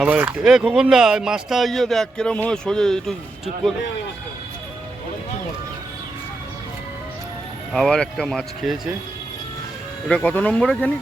আবার এ খোকন দা মাছটা ইয়ে দেখ, কিরম হয়, সোজা একটু ঠিক করে। আবার একটা মাছ খেয়েছে। ওটা কত নম্বরে জানি?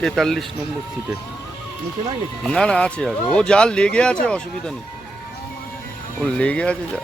তেতাল্লিশ নম্বর সিটে। না না, আছে আছে। ও যা লেগে আছে, অসুবিধা নেই। ও লেগে আছে, যা।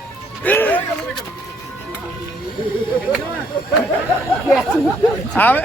আমি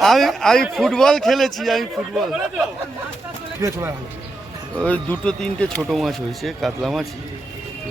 আমি আমি ফুটবল খেলেছি, আমি ফুটবল। ওই দুটো তিনটে ছোট মাছ হয়েছে, কাতলা মাছ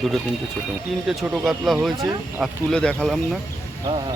দুটো তিনটে ছোট তিনটে ছোট কাতলা হয়েছে, আর তুলে দেখালাম না।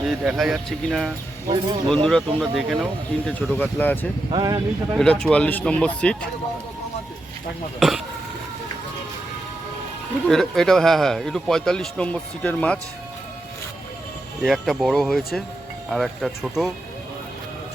এই দেখা যাচ্ছে কিনা? বন্ধুরা, তোমরা দেখে নাও, তিনটে ছোট কাতলা আছে। এটা চুয়াল্লিশ নম্বর সিট। এটা- এটা হ্যাঁ হ্যাঁ একটু পঁয়তাল্লিশ নম্বর সিটের মাছ। এই একটা বড় হয়েছে, আর একটা ছোট।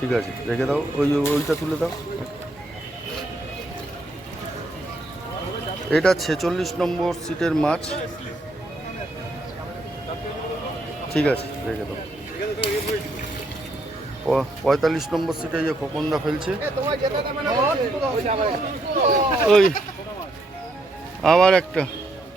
ঠিক আছে, রেখে দাও, ওই ওইটা তুলে দাও। এটা ছেচল্লিশ নম্বর সিটের মাছ। ঠিক আছে, রেখে দাও। পঁয়তাল্লিশ নম্বর সিটে যে খোকনদা ফেলছে। ওই, আবার একটা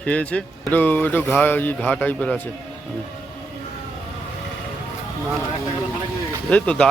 খেয়েছে। একটু একটু ঘা ঘা টাইপের আছে। এই তো দা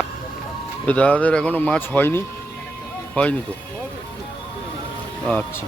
দাদাদের এখনও মাছ হয়নি? হয়নি তো? আচ্ছা।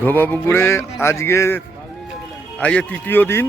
ধোবা পুকুরে আজকে আজকে তৃতীয় দিন।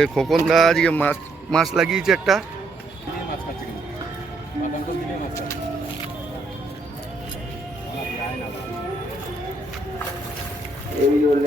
এ খোকনদা আজকে মাছ মাছ লাগিয়েছে একটা।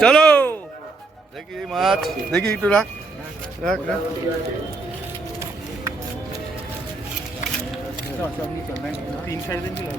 চলো। দেখি মাছ দেখি একটু রাখ রাখ রাখ। তিন সাড়ে তিন কিলো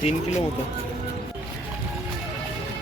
তিন কিলো মতো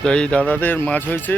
তো এই দাদাদের মাছ হয়েছে।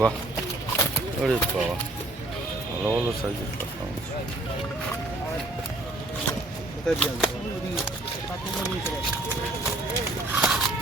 বাহ। বাবা। ভালো ভালো সাইজের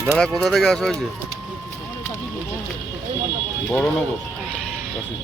দাদা, কোথা থেকে আসা হয়েছে? বড় কাশি।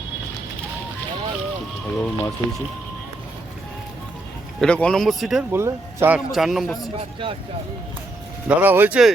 ভালো মাছ হয়েছে। এটা ক নম্বর সিটের বললে? চার চার নম্বর সিট দাদা, হয়েছে?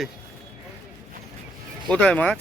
কোথায় মাছ?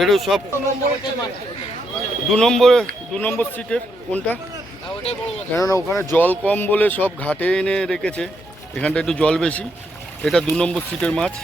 এটা সব দু নম্বরে দু নম্বর সিটের কোনটা? কেননা ওখানে জল কম বলে সব ঘাটে এনে রেখেছে। এখানটা একটু জল বেশি। এটা দু নম্বর সিটের মাছ।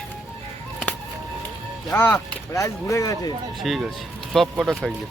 ঘুরে গেছে। ঠিক আছে। সব কটা সাইজের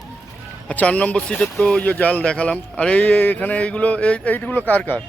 আর চার নম্বর সিটের তো ওই জাল দেখালাম। আর এই এখানে এইগুলো এই এইগুলো কার কার?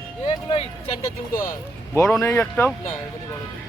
বড় নেই একটাও?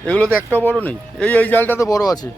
এগুলি তো একটাও বড় নেই? এই এই জালটা তো বড় আছে।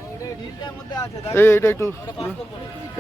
আছে এই এটা একটু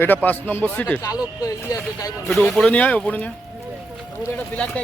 এটা পাঁচ নম্বর সিটে। আছে একটু উপরে নিয়ে আয় উপরে নিয়ে আছে।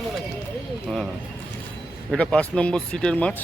হ্যাঁ। এটা পাঁচ নম্বর সিটের মাছ।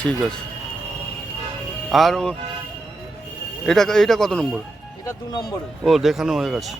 ঠিক আছে। আর ও এটা এটা কত নম্বর? এটা দু নম্বর। ও দেখানো হয়ে গেছে।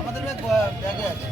আমাদের ব্যাগে আছে।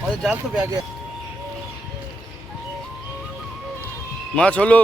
আমাদের জাল তো ব্যাগে মাছ হলো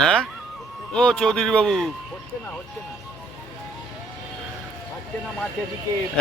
হ্যাঁ? ও, চৌধুরী বাবু।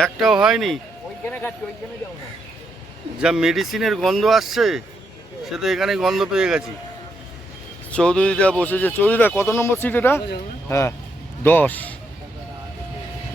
একটাও হয়নি। যা মেডিসিনের গন্ধ আসছে, সে তো এখানে গন্ধ পেয়ে গেছি। চৌধুরীদা বসেছে। চৌধুরীদা কত নম্বর সিট এটা? হ্যাঁ দশ।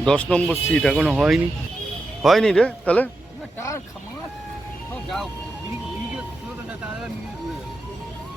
দশ নম্বর সিট এখনও হয়নি। হয়নি রে, তাহলে?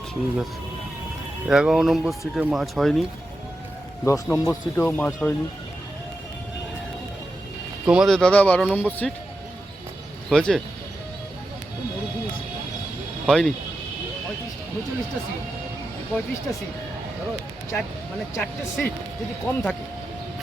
ঠিক আছে। এগারো নম্বর সিটে মাছ হয়নি, দশ নম্বর সিটেও মাছ হয়নি। তোমাদের দাদা বারো নম্বর সিট হয়েছে? হয়নি? সিট পঁয়ত্রিশটা সিট ধরো চার মানে চারটে সিট যদি কম থাকে,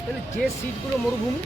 তাহলে যে সিটগুলো মরুভূমি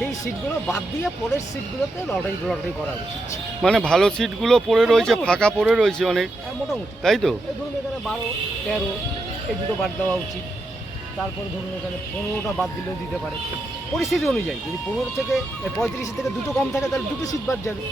সেই সিটগুলো বাদ দিয়ে পরের সিটগুলোতে লটারি লটারি করা উচিত মানে ভালো সিটগুলো পড়ে রয়েছে ফাঁকা পড়ে রয়েছে অনেক। আর মোটামুটি। তাই তো? ধরুন এখানে বারো তেরো এই দুটো বাদ দেওয়া উচিত। তারপরে ধরুন এখানে পনেরোটা বাদ দিলেও দিতে পারে। পরিস্থিতি অনুযায়ী যদি পনেরো থেকে পঁয়ত্রিশ থেকে দুটো কম থাকে তাহলে দুটো সিট বাদ যাবে।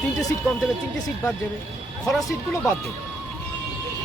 তিনটে সিট কম থেকে তিনটে সিট বাদ যাবে। খরা সিটগুলো বাদ দেবে।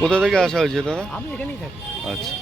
কোথা থেকে আসা হয়েছে দাদা? আমি এখানেই থাকি। আচ্ছা।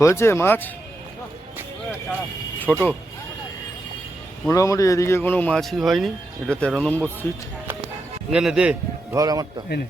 হয়েছে মাছ? ছোট? মোটামুটি এদিকে কোনো মাছই হয়নি এটা তেরো নম্বর সিট নে দে ধর আমারটা। এনে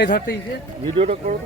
এই ধরতে ইসে ভিডিওটা করো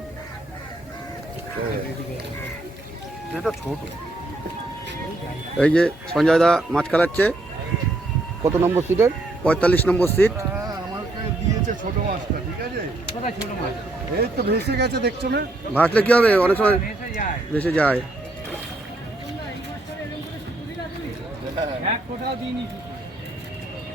এটা ছোট। এই যে সঞ্জয় দা মাছ খেলাচ্ছে কত নম্বর সিটের পঁয়তাল্লিশ নম্বর সিট হ্যাঁ আমাকে দিয়েছে ছোট মাছটা। এই তো ভেসে গেছে দেখছ না? ভাসলে কি হবে? অনেক সময় ভেসে যায়।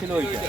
ছিল ওইটা।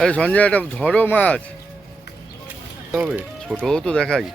আরে সঞ্জয় এটা ধরো মাছ। তবে ছোটও তো দেখাই।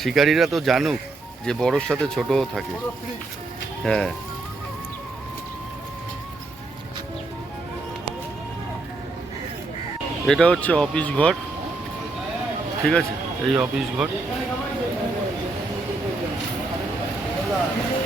শিকারীরা তো জানুক। যে বড়োর সাথে ছোটও থাকে। হ্যাঁ। এটা হচ্ছে অফিস ঘর। ঠিক আছে? এই অফিস ঘর।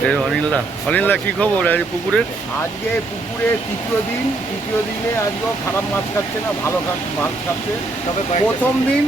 এই অনিলদা। অনিলদা কি খবর? আজ পুকুরের আজকে পুকুরে তৃতীয় দিন তৃতীয় দিনে আজকেও খারাপ মাছ খাচ্ছে না ভালো মাছ খাচ্ছে। তবে প্রথম দিন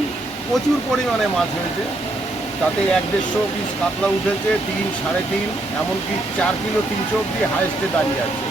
প্রচুর পরিমাণে মাছ হয়েছে। তাতে এক দেড়শো পিস কাতলা উঠেছে তিন সাড়ে তিন এমনকি চার কিলো তিনশো অব্দি হায়েস্টে দাঁড়িয়ে আছে।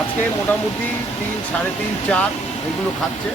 আজকে মোটামুটি তিন সাড়ে তিন চার এগুলো খাচ্ছে।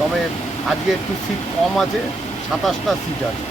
তবে আজকে একটু সিট কম আছে সাতাশটা সিট আছে।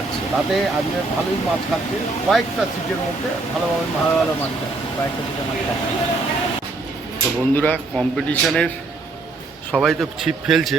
আচ্ছা। তাতে আজকে ভালোই মাছ খাচ্ছে কয়েকটা সিটের মধ্যে ভালোভাবে ভালো ভালো মাছ খাচ্ছে কয়েকটা সিটের মাছ খাচ্ছে। তো বন্ধুরা কম্পিটিশানের সবাই তো ছিপ ফেলছে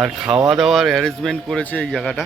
আর খাওয়া দাওয়ার অ্যারেঞ্জমেন্ট করেছে এই জায়গাটা।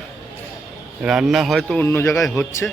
রান্না হয়তো অন্য জায়গায় হচ্ছে।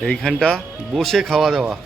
এইখানটা বসে খাওয়া দাওয়া।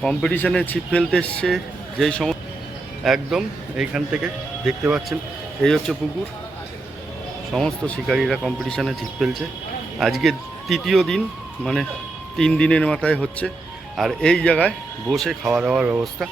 কম্পিটিশানে ছিপ ফেলতে এসছে যেই সময় একদম এইখান থেকে দেখতে পাচ্ছেন। এই হচ্ছে পুকুর। সমস্ত শিকারীরা কম্পিটিশানে ছিপ ফেলছে। আজকে তৃতীয় দিন মানে তিন দিনের মাথায় হচ্ছে। আর এই জায়গায় বসে খাওয়া দাওয়ার ব্যবস্থা।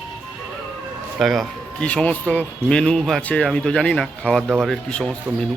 টাকা কি সমস্ত মেনু আছে আমি তো জানি না খাবার দাবারের কি সমস্ত মেনু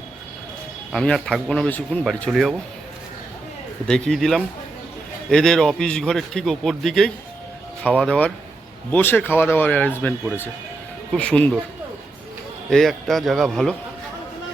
আমি আর থাকব না বেশিক্ষণ, বাড়ি চলে যাব। দেখিয়ে দিলাম। এদের অফিস ঘরের ঠিক ওপর দিকেই খাওয়া দাওয়ার, বসে খাওয়া দাওয়ার অ্যারেঞ্জমেন্ট করেছে। খুব সুন্দর। এই একটা জায়গা ভালো।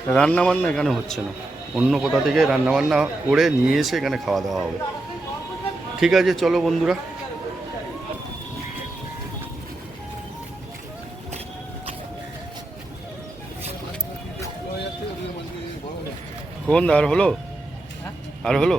রান্নাবান্না এখানে হচ্ছে না। অন্য কোথা থেকে রান্নাবান্না করে নিয়ে এসে এখানে খাওয়া দাওয়া হবে। ঠিক আছে, চলো বন্ধুরা। কোন আর হলো? আর হলো?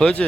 হয়েছে?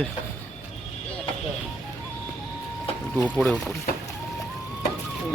একটু ওপরে ওপরে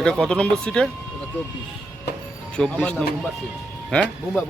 এটা কত নম্বর সিটে চব্বিশ। চব্বিশ নম্বর হ্যাঁ? বুম্বা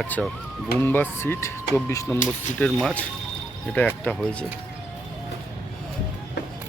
আচ্ছা বুম্বার সিট চব্বিশ নম্বর সিটের মাছ। এটা একটা হয়েছে।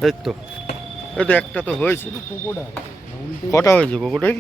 এই তো এই তো একটা তো হয়েছে। কটা হয়েছে কোকোটাই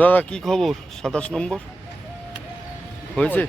দাদা কি খবর? সাতাশ নম্বর? হয়েছে?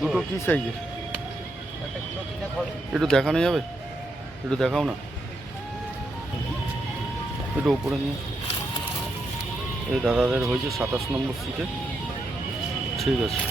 দুটো কি সাইজের একটু দেখানো যাবে? একটু দেখাও না। একটু উপরে নিয়ে এই দাদাদের হয়েছে সাতাশ নম্বর সিটে ঠিক আছে।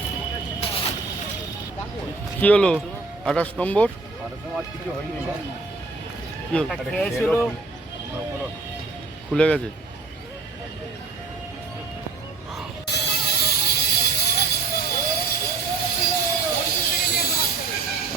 কি হলো? আঠাশ নম্বর? কি হলো? খুলে গেছে।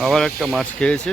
আবার একটা মাছ খেয়েছে।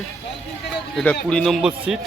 এটা কুড়ি নম্বর সিট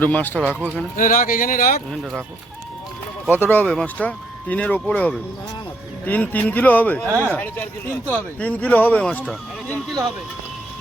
একটু মাছটা রাখো এখানে। রাখ এখানে রাখ। এখানটা রাখো। কতটা হবে মাছটা? তিনের ওপরে হবে। তিন তিন কিলো হবে? তিন তিন কিলো হবে মাছটা।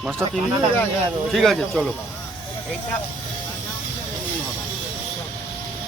মাছটা তিন ঠিক আছে চলো।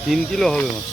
তিন কিলো হবে মাছ।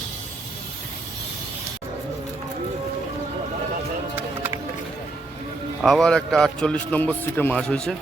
আবার একটা আটচল্লিশ নম্বর সিটে মাছ হয়েছে।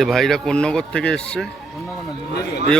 এ ভাইরা কোন নগর থেকে এসছে?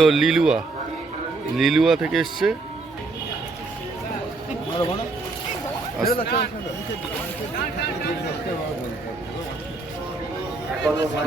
ও লিলুয়া। লিলুয়া থেকে এসছে।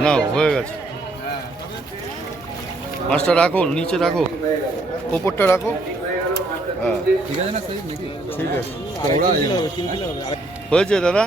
না, হয়ে গেছে। মাছটা রাখো, নিচে রাখো। ওপরটা রাখো। হ্যাঁ। ঠিক আছে। হয়েছে দাদা?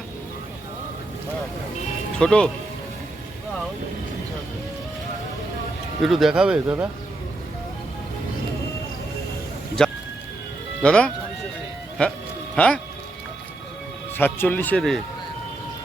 ছোট? একটু দেখাবে, দাদা? দাদা? হ্যাঁ হ্যাঁ? সাতচল্লিশের এ,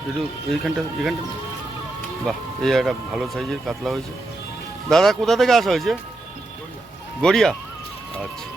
একটু এইখানটা এখানটা বাহ, এই একটা ভালো সাইজের কাতলা হয়েছে। দাদা, কোথা থেকে আসা হয়েছে? গড়িয়া। আচ্ছা।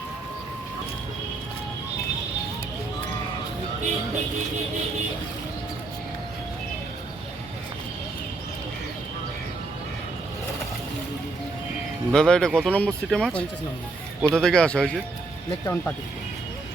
দাদা এটা কত নম্বর সিটে মাছ? পঞ্চাশ নম্বর। কোথা থেকে আসা হয়েছে? লেক টাউন পাতি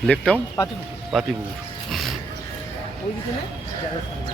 লেক টাউন পাতিপুকুর।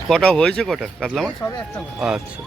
কটা হয়েছে কটা? কাতলা মাছ? হবে। আচ্ছা আচ্ছা।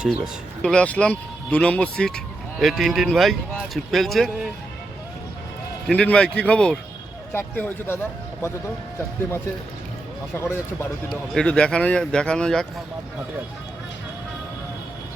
ঠিক আছে। চলে আসলাম দু নম্বর সিট এই টিনটিন ভাই ছিপ ফেলছে। টিনটিন ভাই কি খবর? চারটে হয়েছে দাদা আপাতত। চারটে মাছে আশা করা যাচ্ছে বারো কিলো হবে। একটু দেখানো যা- দেখানো যাক।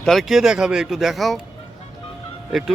তাহলে কে দেখাবে? একটু দেখাও। একটু।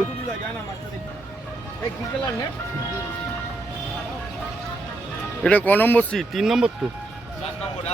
এটা ক নম্বর সিট তিন নম্বর তো?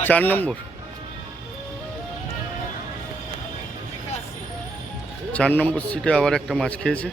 চার নম্বর। চার নম্বর সিটে আবার একটা মাছ খেয়েছে।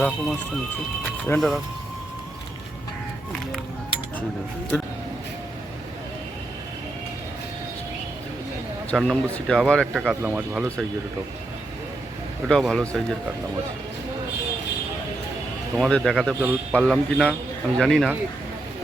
রাখো মাছটা নিচে। এখানটা রাখো। চার নম্বর সিটে আবার একটা কাতলা মাছ ভালো সাইজের এটাও। এটাও ভালো সাইজের কাতলা মাছ। তোমাদের দেখাতে পারলাম কি না আমি জানি না।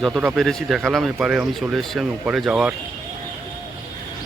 যতটা পেরেছি দেখালাম এপারে আমি চলে এসেছি আমি ওপারে যাওয়ার।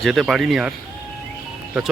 যেতে পারিনি আর। তা চ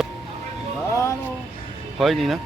হয়নি না?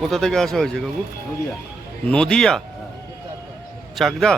কোথা থেকে আসা হয়েছে কাকু? নদিয়া। নদিয়া? চাকদা?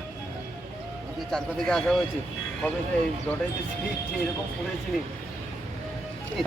চারপা থেকে আসা হয়েছে। কবে এই লটারি যে সিট এরকম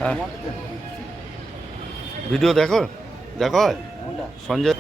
হ্যাঁ। ভিডিও দেখো? দেখো হয়? সঞ্জয়।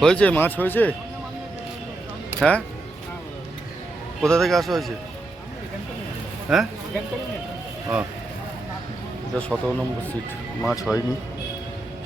হয়েছে মাছ হয়েছে? হ্যাঁ? কোথা থেকে আসা হয়েছে? হ্যাঁ? ও, এটা সতেরো নম্বর সিট মাছ হয়নি।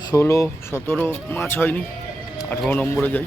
ষোলো সতেরো মাছ হয়নি। আঠারো নম্বরে যাই।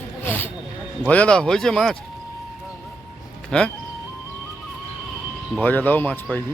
ভজাদা হয়েছে মাছ? হ্যাঁ? ভজাদাও মাছ পাইনি।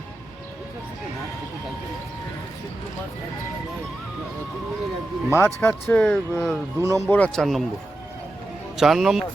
মাছ খাচ্ছে দু নম্বর আর চার নম্বর। চার নম্বর,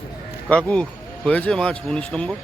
কাকু, হয়েছে মাছ উনিশ নম্বর?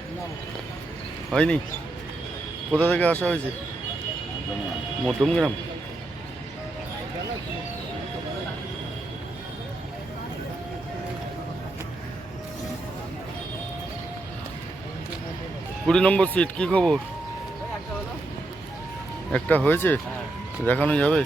হয়নি? কোথা থেকে আসা হয়েছে? মধ্যমগ্রাম। কুড়ি নম্বর সিট কি খবর? একটা হয়েছে? দেখানো যাবে?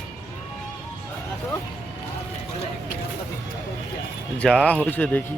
যা হয়েছে দেখি।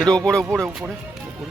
এটা উপরে উপরে উপরে। উপরে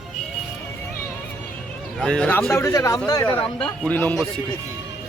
এই রামদা উঠেছে রামদা এটা রামদা কুড়ি নম্বর সিটে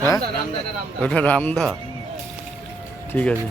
হ্যাঁ? ওটা রামদা। ঠিক আছে।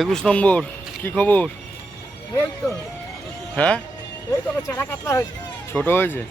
একুশ নম্বর কি খবর? এই তো হ্যাঁ? এই তো চারা কাতলা হয়েছে। ছোট হয়েছে?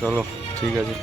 চলো ঠিক আছে।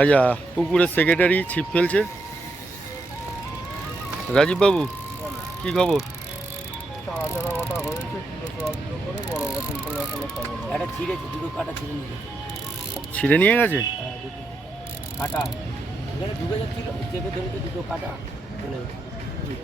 আচ্ছা পুকুরের সেক্রেটারি ছিপ ফেলছে। রাজীব বাবু কি খবর? কাটা ছিঁড়ে নিয়ে ছিঁড়ে নিয়ে গেছে? কাটা। এখানে ঢুকে যাচ্ছিল চেপে ধরেছে দুটো কাটা।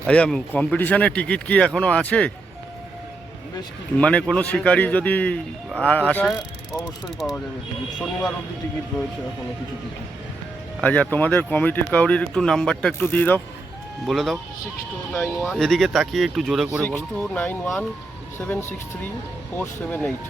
আচ্ছা কম্পিটিশনের টিকিট কি এখনও আছে? মানে কোনো শিকারি যদি আসে? অবশ্যই পাওয়া যাবে টিকিট শনিবার অবধি টিকিট রয়েছে এখনও কিছু টিকিট আচ্ছা তোমাদের কমিটির কাউরির একটু নাম্বারটা একটু দিয়ে দাও বলে দাও। সিক্স টু নাইন ওয়ান এদিকে তাকিয়ে একটু জোরে করে বলো। Two nine one seven six three four seven eight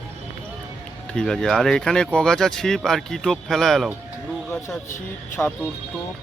ঠিক আছে আর এখানে কগাছা ছিপ আর কি টোপ ফেলা এলাও? ব্লু গাছা ছিপ ছাতুর টোপ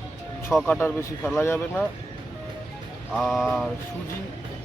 ছ কাটার বেশি ফেলা যাবে না। আর সুজি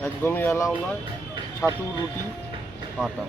একদমই অ্যালাউ নয় ছাতু রুটি আটা।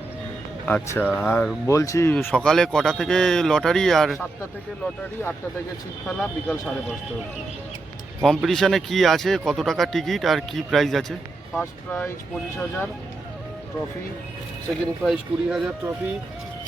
আচ্ছা আর বলছি সকালে কটা থেকে লটারি আর সাতটা থেকে লটারি আটটা থেকে ছিপ ফেলা বিকাল সাড়ে পাঁচটা অবধি। কম্পিটিশনে কি আছে? কত টাকা টিকিট আর কি প্রাইস আছে? ফার্স্ট প্রাইজ পঁচিশ হাজার ট্রফি সেকেন্ড প্রাইজ কুড়ি হাজার trophy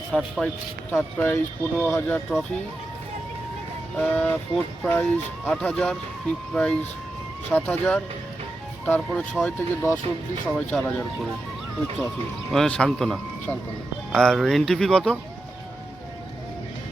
third prize third prize পনেরো হাজার ট্রফি ফোর্থ প্রাইজ আট হাজার ফিফথ প্রাইজ সাত হাজার তারপরে ছয় থেকে দশ অবধি সবাই চার হাজার করে ওই ট্রফি মানে সান্ত্বনা। শান্তনা আর এনটিপি কত?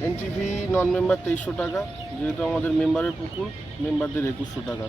এনটিভি নন মেম্বার তেইশশো টাকা যেহেতু আমাদের মেম্বারের পুকুর মেম্বারদের একুশশো টাকা।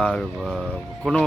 আর কোনো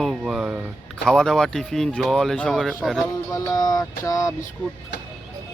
খাওয়া দাওয়া টিফিন জল এসবের হ্যাঁ, সকালবেলা চা বিস্কুট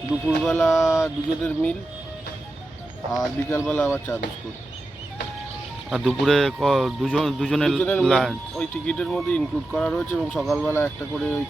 দুপুরবেলা দুজনের মিল আর বিকালবেলা আবার চা বিস্কুট। আর দুপুরে দুজন দুজনের ওই টিকিটের মধ্যে ইনক্লুড করা রয়েছে এবং সকালবেলা একটা করে ওই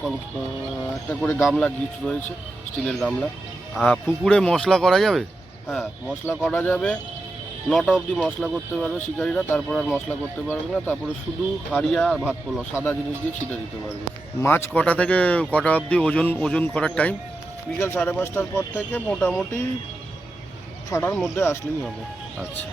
একটা করে গামলা গিফট রয়েছে স্টিলের গামলা। আর পুকুরে মশলা করা যাবে? হ্যাঁ মশলা করা যাবে। নটা অবধি মশলা করতে পারবে শিকারীরা তারপর আর মশলা করতে পারবে না। তারপরে শুধু হারিয়া আর ভাত পোলাও সাদা জিনিস দিয়ে ছিটে দিতে পারবে। মাছ কটা থেকে কটা অবধি ওজন ওজন করার টাইম বিকাল সাড়ে পাঁচটার পর থেকে মোটামুটি ছটার মধ্যে আসলেই হবে। আচ্ছা।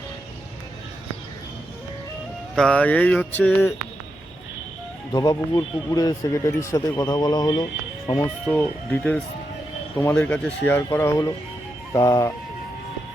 তা এই হচ্ছে ধোবাপুকুর পুকুরে সেক্রেটারির সাথে কথা বলা হলো। সমস্ত ডিটেলস তোমাদের কাছে শেয়ার করা হলো। তা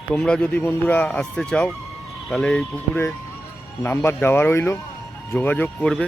তোমরা যদি বন্ধুরা আসতে চাও, তাহলে এই পুকুরে নাম্বার দেওয়া রইল, যোগাযোগ করবে।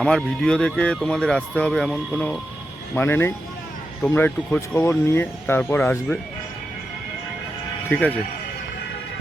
আমার ভিডিও দেখে তোমাদের আসতে হবে এমন কোনো মানে নেই। তোমরা একটু খোঁজ খবর নিয়ে তারপর আসবে। ঠিক আছে?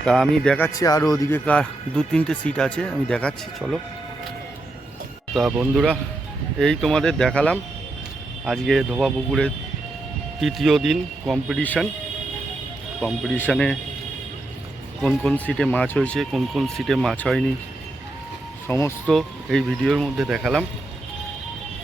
তা আমি দেখাচ্ছি আরও ওদিকে কার দু তিনটে সিট আছে, আমি দেখাচ্ছি, চলো। তা বন্ধুরা, এই তোমাদের দেখালাম আজকে ধোবা পুকুরের তৃতীয় দিন কম্পিটিশান কম্পিটিশানে কোন কোন সিটে মাছ হয়েছে, কোন কোন সিটে মাছ হয়নি, সমস্ত এই ভিডিওর মধ্যে দেখালাম।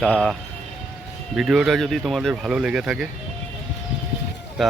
তা ভিডিওটা যদি তোমাদের ভালো লেগে থাকে, তা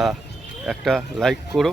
একটা লাইক করো।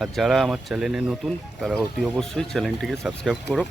আর যারা আমার চ্যানেলে নতুন, তারা অতি অবশ্যই চ্যানেলটিকে সাবস্ক্রাইব করো।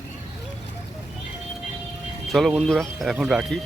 চলো বন্ধুরা, এখন রাখি।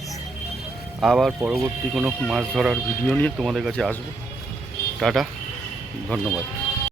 আবার পরবর্তী কোনো মাছ ধরার ভিডিও নিয়ে তোমাদের কাছে আসব। টাটা, ধন্যবাদ।